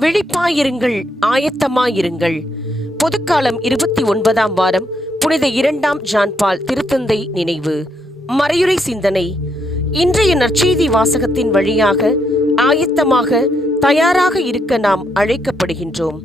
விழிப்பாயிருங்கள் ஆயத்தமாயிருங்கள். பொதுக்காலம் இருபத்தி ஒன்பதாம் வாரம் புனித இரண்டாம் ஜான்பால் திருத்தந்தை நினைவு. மறையுறை சிந்தனை. இன்றைய நற்செய்தி வாசகத்தின் வழியாக ஆயத்தமாக தயாராக இருக்க நாம் அழைக்கப்படுகின்றோம்.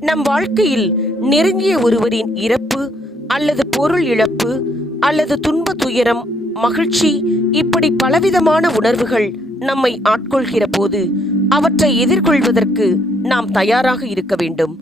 நம் வாழ்க்கையில் நெருங்கிய ஒருவரின் இறப்பு அல்லது பொருள் இழப்பு அல்லது துன்ப துயரம் மகிழ்ச்சி இப்படி பலவிதமான உணர்வுகள் நம்மை ஆட்கொள்கிற போது அவற்றை எதிர்கொள்வதற்கு நாம் தயாராக இருக்க வேண்டும்.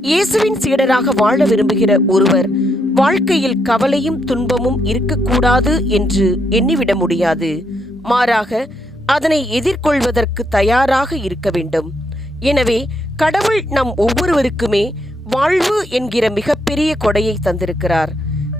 இயேசுவின் சீடராக வாழ விரும்புகிற ஒருவர் வாழ்க்கையில் கவலையும் துன்பமும் இருக்கக்கூடாது என்று எண்ணிவிட முடியாது. மாறாக அதனை எதிர்கொள்வதற்கு தயாராக இருக்க வேண்டும். எனவே கடவுள் நம் ஒவ்வொருவருக்குமே வாழ்வு என்கிற மிகப்பெரிய கொடையை தந்திருக்கிறார்.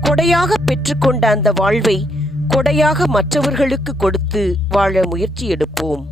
கொடையாக பெற்றுக்கொண்ட அந்த வாழ்வை கொடையாக மற்றவர்களுக்கு கொடுத்து வாழ முயற்சி எடுப்போம்.